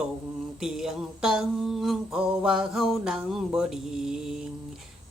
ตรงเตียงตั้งเพราะว่าเฮานั่งบ่ดี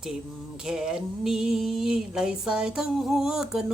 จิ้มแขนนี้ไหลสายทั้งหัวกะโน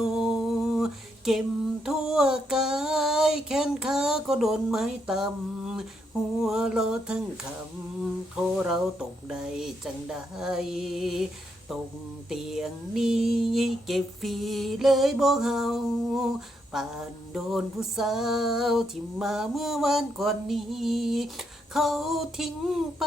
เก็มทั่วกาย แขนขาก็โดนไม้ตำหัวโลอทั้งคำโทเราตกใดจังได้ตรงเตียงนี้เก็บฟีเลยบ่เฮา ปานโดนผู้สาวที่มาเมื่อวานก่อนนี้ เขาทิ้งไป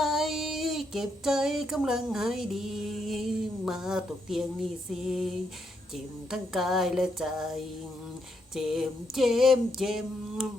เก็บใจกำลังหายดี มาตกเตียงนี่สิเจ็บทั้งกายและใจ เจ็บเจ็บเจ็บ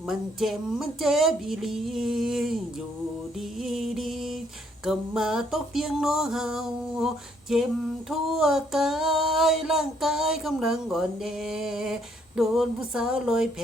มันเจ็บมันเจ็บอีลีอยู่ดีดีก็มาตกเตียงน้อเฮาเจ็บทั่วกาย ร่างกายกำลังอ่อนแอโดนผู้สาวลอยแพ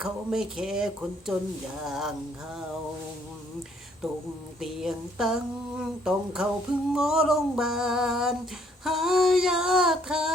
เขาไม่แค่คนจนอย่างเฮาตรงเตียงตั้งต้องเข้าพึ่งหมอโรงพยาบาลหายาทา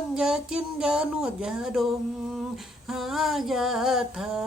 นยาจิ้นยานวดยาดม หายาทา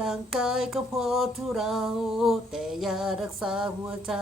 ร่างกายก็พอทุเรา แต่ยารักษาหัวใจ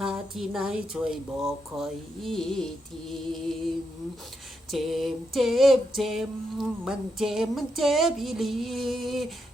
หาที่ไหนช่วยบอกคอยที เจ็บเจ็บเจ็บมันเจ็บมันเจ็บอีหลี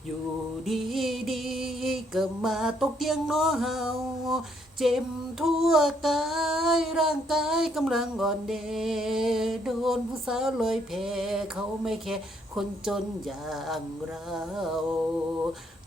อยู่ดีดีๆก็มาตกเตียงน้อเฮาเจ็บทั่วกายร่างกายกำลังอ่อนแอโดนผู้สาวเลยแพเขาไม่แค่คนจนอย่างเรา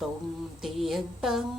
ตรงเตียงตั้ง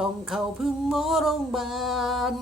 ต้องเข้าพึ่งหมอโรงพยาบาล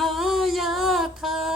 หายาทา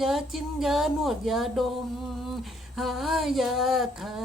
ยาจิ้นยานวดยาดม หายาทา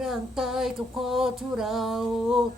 ร่างกายกับคอทุเรา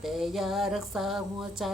แต่ยารักษาหัวใจ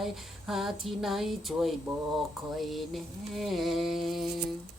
หาที่ไหนช่วยบอกคอยแน่